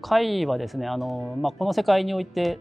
怪はですねあの、まあ、この世界において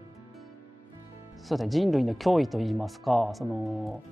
そうですね人類の脅威といいますかその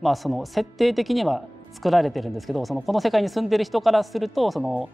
まあその設定的には作られてるんですけどそのこの世界に住んでる人からするとその、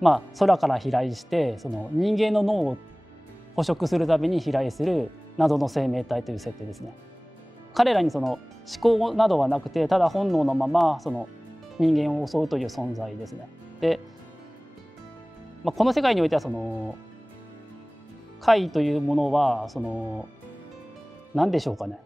まあ、空から飛来してその人間の脳を捕食するために飛来する謎の生命体という設定ですね。彼らにその思考などはなくてただ本能のままその人間を襲うという存在ですね。で、まあ、この世界においてはその怪というものはその何でしょうかね。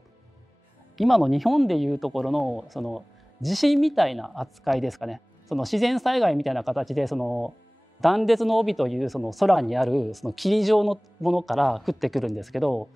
今の日本でいうところのその地震みたいな扱いですかね。その自然災害みたいな形でその断裂の帯というその空にあるその霧状のものから降ってくるんですけど、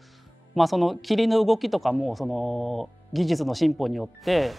まあ、その霧の動きとかもその技術の進歩によって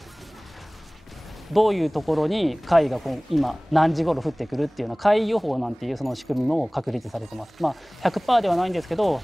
どういうところに貝が今何時頃降ってくるっていうような貝予報なんていうその仕組みも確立されてます。まあ、100%ではないんですけど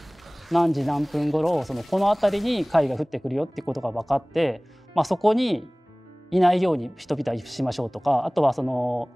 何時何分頃そのこの辺りに貝が降ってくるよっていうことが分かって、まあ、そこにいないように人々はしましょうとかあとはその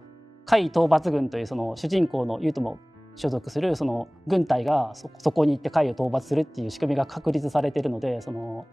海討伐軍というその主人公のユートも所属するその軍隊がそこに行って海を討伐するっていう仕組みが確立されているのでその、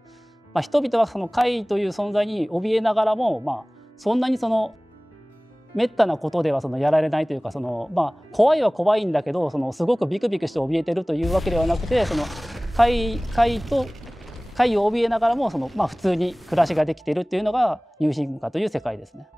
まあ、人々はその海という存在に怯えながらも、まあ、そんなにそのめったなことではそのやられないというかその、まあ、怖いは怖いんだけどそのすごくビクビクして怯えてるというわけではなくてその海海と海を怯えながらもその、まあ、普通に暮らしができてるっていうのがニューシング化という世界ですね。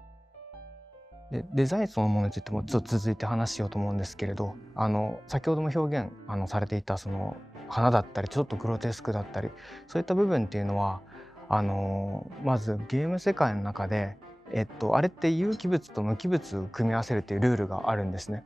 でデザインそのものについてもちょっと続いて話しようと思うんですけれどあの先ほども表現あのされていたその花だったりちょっとグロテスクだったりそういった部分っていうのはあのまずゲーム世界の中でえっと、あれって有機物と無機物を組み合わせるというルールがあるんですね。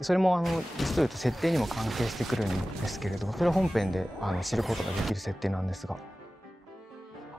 それもあの実を言うと設定にも関係してくるんですけれどそれは本編であの知ることができる設定なんですが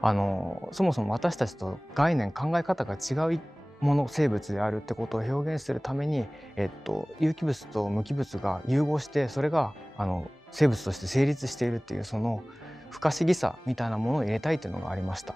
あのそもそも私たちと概念考え方が違うもの生物であるってことを表現するために、えっと、有機物と無機物が融合してそれがあの生物として成立しているっていうその不可思議さみたいなものを入れたいというのがありました。